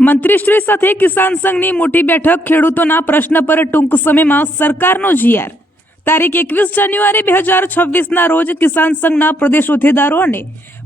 મંત્રીશ્રી સાથે કિસાન સંઘની મોટી બેઠક ખેડૂતોના પ્રશ્ન પર ટૂંક સમયમાં સરકારનો જીઆર. તારીખ એકવીસ જાન્યુઆરી બે હજાર છવ્વીસના રોજ કિસાન સંઘના પ્રદેશ હોદ્દેદારો અને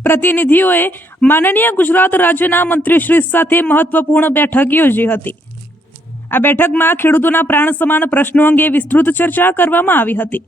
પ્રતિનિધિઓએ માનનીય ગુજરાત રાજ્યના મંત્રીશ્રી સાથે મહત્વપૂર્ણ બેઠક યોજી હતી. આ બેઠકમાં ખેડૂતોના પ્રાણ સમાન પ્રશ્નો અંગે વિસ્તૃત ચર્ચા કરવામાં આવી હતી.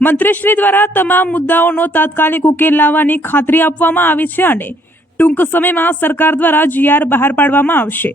મંત્રીશ્રી દ્વારા તમામ મુદ્દાઓનો તાત્કાલિક ઉકેલ લાવવાની ખાતરી આપવામાં આવી છે અને ટૂંક સમયમાં સરકાર દ્વારા જીઆર બહાર પાડવામાં આવશે.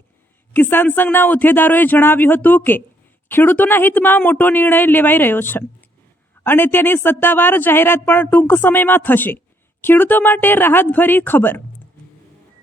કિસાન સંઘના હોદ્દેદારોએ જણાવ્યું હતું કે, ખેડૂતોના હિતમાં મોટો નિર્ણય લેવાઈ રહ્યો છે અને તેની સત્તાવાર જાહેરાત પણ ટૂંક સમયમાં થશે. ખેડૂતો માટે રાહતભરી ખબર.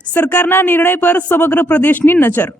સરકારના નિર્ણય પર સમગ્ર પ્રદેશની નજર.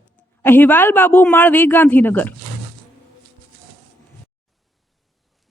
અહેવાલ બાબુ માળવી ગાંધીનગર.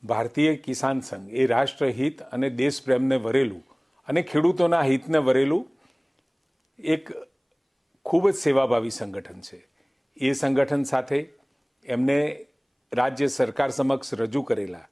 ભારતીય કિસાન સંઘ એ રાષ્ટ્રહિત અને દેશપ્રેમને વરેલું અને ખેડૂતોના હિતને વરેલું એક ખૂબ જ સેવાભાવી સંગઠન છે. એ સંગઠન સાથે એમને રાજ્ય સરકાર સમક્ષ રજૂ કરેલા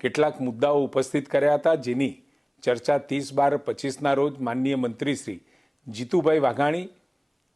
કેટલાક મુદ્દાઓ ઉપસ્થિત કર્યા હતા, જેની ચર્ચા ત્રીસ બાર પચીસના રોજ માનનીય મંત્રી શ્રી જીતુભાઈ વાઘાણી,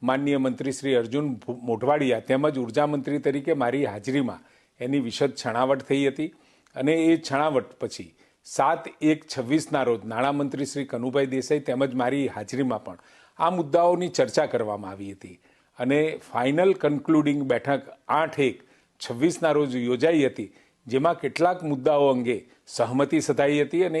માનનીય મંત્રી શ્રી અર્જુન મોઢવાડિયા તેમજ ઊર્જા મંત્રી તરીકે મારી હાજરીમાં એની વિશદ છણાવટ થઈ હતી અને એ છણાવટ પછી સાત એક છવ્વીસના રોજ નાણામંત્રી શ્રી કનુભાઈ દેસાઈ તેમજ મારી હાજરીમાં પણ આ મુદ્દાઓની ચર્ચા કરવામાં આવી હતી અને ફાઇનલ કન્ક્લુડિંગ બેઠક આઠ એક છવ્વીસના રોજ યોજાઈ હતી, જેમાં કેટલાક મુદ્દાઓ અંગે સહમતિ સધાઈ હતી અને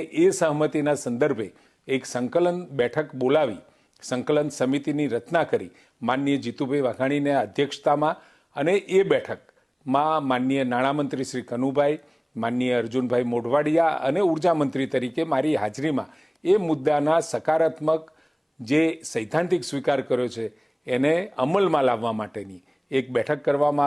એ સહમતિના સંદર્ભે એક સંકલન બેઠક બોલાવી, સંકલન સમિતિની રચના કરી માનનીય જીતુભાઈ વાઘાણીને અધ્યક્ષતામાં અને એ બેઠકમાં માનનીય નાણામંત્રી શ્રી કનુભાઈ માનનીય અર્જુનભાઈ મોઢવાડિયા અને ઊર્જા મંત્રી તરીકે મારી હાજરીમાં એ મુદ્દાના સકારાત્મક જે સૈદ્ધાંતિક સ્વીકાર કર્યો છે, એને અમલમાં લાવવા માટેની એક બેઠક કરવામાં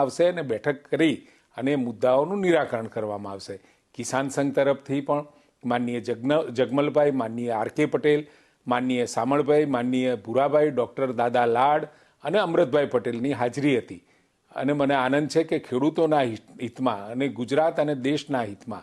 આવશે અને બેઠક કરી અને મુદ્દાઓનું નિરાકરણ કરવામાં આવશે. કિસાન સંઘ તરફથી પણ માનનીય જગન, જગમલભાઈ, માનનીય આર કે પટેલ, માનનીય સામળભાઈ, માનનીય ભૂરાભાઈ, ડૉક્ટર દાદા લાડ અને અમૃતભાઈ પટેલની હાજરી હતી. અને મને આનંદ છે કે ખેડૂતોના હિત- હિતમાં અને ગુજરાત અને દેશના હિતમાં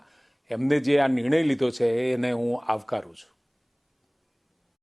એમને જે આ નિર્ણય લીધો છે એને હું આવકારું છું.